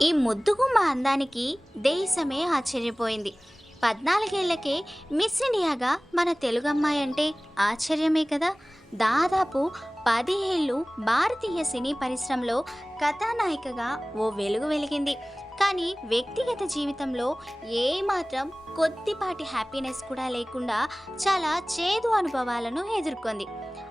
ఈ ముద్దుగుమ్మ అందానికి దేశమే ఆశ్చర్యపోయింది. పద్నాలుగేళ్ళకే మిస్ ఇండియాగా మన తెలుగు అమ్మాయి అంటే ఆశ్చర్యమే కదా. దాదాపు పది ఏళ్ళు భారతీయ సినీ పరిశ్రమలో కథానాయికగా ఓ వెలుగు వెలిగింది. కానీ వ్యక్తిగత జీవితంలో ఏమాత్రం కొద్దిపాటి హ్యాపీనెస్ కూడా లేకుండా చాలా చేదు అనుభవాలను ఎదుర్కొంది.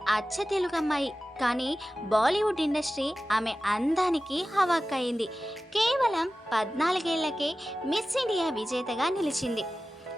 అచ్చ తెలుగు అమ్మాయి కానీ బాలీవుడ్ ఇండస్ట్రీ ఆమె అందానికి హవాక్కయింది. కేవలం పద్నాలుగేళ్ళకే మిస్ ఇండియా విజేతగా నిలిచింది.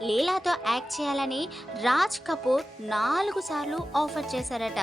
లీలాతో యాక్ట్ చేయాలని రాజ్ కపూర్ నాలుగు సార్లు ఆఫర్ చేశారట.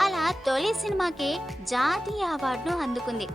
అలా తొలి సినిమాకే జాతీయ అవార్డును అందుకుంది.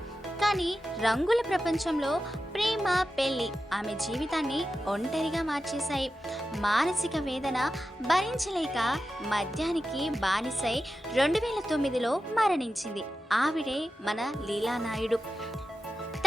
కానీ రంగుల ప్రపంచంలో ప్రేమ పెళ్ళి ఆమె జీవితాన్ని ఒంటరిగా మార్చేశాయి. మానసిక వేదన భరించలేక మద్యానికి బానిసై రెండు వేల తొమ్మిదిలో మరణించింది. ఆవిడే మన లీలానాయుడు.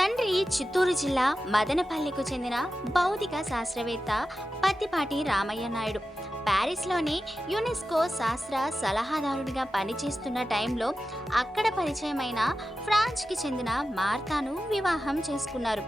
తండ్రి చిత్తూరు జిల్లా మదనపల్లికు చెందిన భౌతిక శాస్త్రవేత్త పత్తిపాటి రామయ్య నాయుడు. ప్యారిస్లోని యునెస్కో శాస్త్ర సలహాదారుడిగా పనిచేస్తున్న టైంలో అక్కడ పరిచయమైన ఫ్రాన్స్కి చెందిన మార్తాను వివాహం చేసుకున్నారు.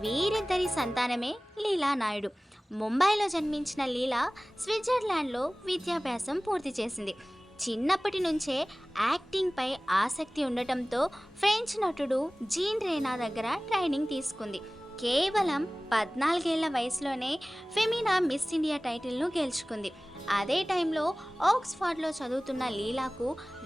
వీరిద్దరి సంతానమే లీలా నాయుడు. ముంబైలో జన్మించిన లీలా స్విట్జర్లాండ్లో విద్యాభ్యాసం పూర్తి చేసింది. చిన్నప్పటి నుంచే యాక్టింగ్పై ఆసక్తి ఉండటంతో ఫ్రెంచ్ నటుడు జీన్ రేనా దగ్గర ట్రైనింగ్ తీసుకుంది. కేవలం పద్నాలుగేళ్ళ వయసులోనే ఫెమినా మిస్ ఇండియా టైటిల్ను గెలుచుకుంది. అదే టైంలో ఆక్స్ఫర్డ్లో చదువుతున్న లీలాకు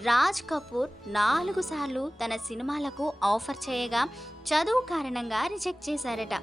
రాజ్ కపూర్ నాలుగు సార్లు తన సినిమాలకు ఆఫర్ చేయగా చదువు కారణంగా రిజెక్ట్ చేశారట.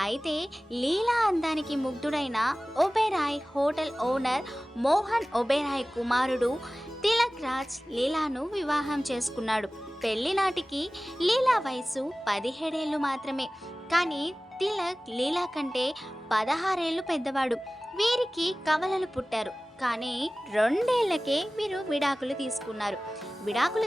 అయితే లీలా అందానికి ముగ్ధుడైన ఒబెరాయ్ హోటల్ ఓనర్ మోహన్ ఒబెరాయ్ కుమారుడు తిలక్ రాజ్ లీలాను వివాహం చేసుకున్నాడు. పెళ్ళి నాటికి లీలా వయసు పదిహేడేళ్ళు మాత్రమే. కానీ తిలక్ లీలా కంటే పదహారేళ్ళు పెద్దవాడు. వీరికి కవలలు పుట్టారు. కానీ రెండేళ్ళకే వీరు విడాకులు తీసుకున్నారు. విడాకుల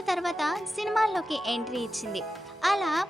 తర్వాత సినిమాల్లోకి ఎంట్రీ ఇచ్చింది. అలా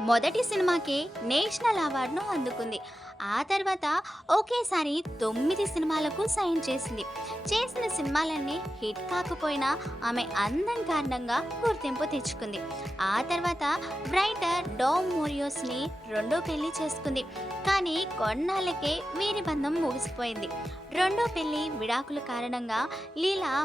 మొదటి సినిమాకే నేషనల్ అవార్డును అందుకుంది. ఆ తర్వాత ఒకేసారి తొమ్మిది సినిమాలకు సైన్ చేసింది. చేసిన సినిమాలన్నీ హిట్ కాకపోయినా ఆమె అందం కారణంగా గుర్తింపు తెచ్చుకుంది. ఆ తర్వాత బ్రైటర్ డోమ్ మోరియోస్ని రెండో పెళ్ళి చేసుకుంది. కానీ కొన్నాళ్ళకే వీరి బంధం ముగిసిపోయింది. రెండో పెళ్ళి విడాకుల కారణంగా లీలా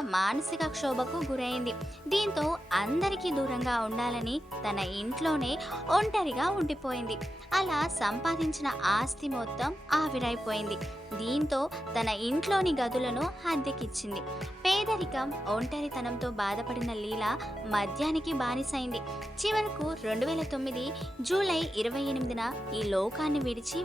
మానసిక క్షోభకు గురైంది. దీంతో అందరికీ దూరంగా ఉండాలని తన ఇంట్లోనే ఒంటరిగా ఉండిపోయింది. అలా సంపాదించిన ఆస్తి మొత్తం ఆవిరైపోయింది. దీంతో తన ఇంట్లోని గదులను అద్దెకిచ్చింది పేదరికం ఒంటరితనంతో బాధపడిన లీల మద్యానికి బానిసైంది. చివరకు రెండు వేల తొమ్మిది జూలై ఇరవై ఎనిమిదిన ఈ లోకాన్ని విడిచి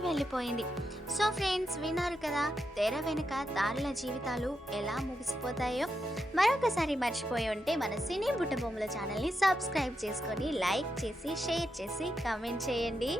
వెళ్ళిపోయింది. సో ఫ్రెండ్స్ విన్నారు కదా తెర వెనుక తారుల జీవితాలు ఎలా ముగిసిపోతాయో? మరొకసారి మర్చిపోయి ఉంటే మన సినీ బుట్టబొమ్మల ఛానల్ని సబ్స్క్రైబ్ చేసుకొని లైక్ చేసి షేర్ చేసి కమెంట్ చేయండి.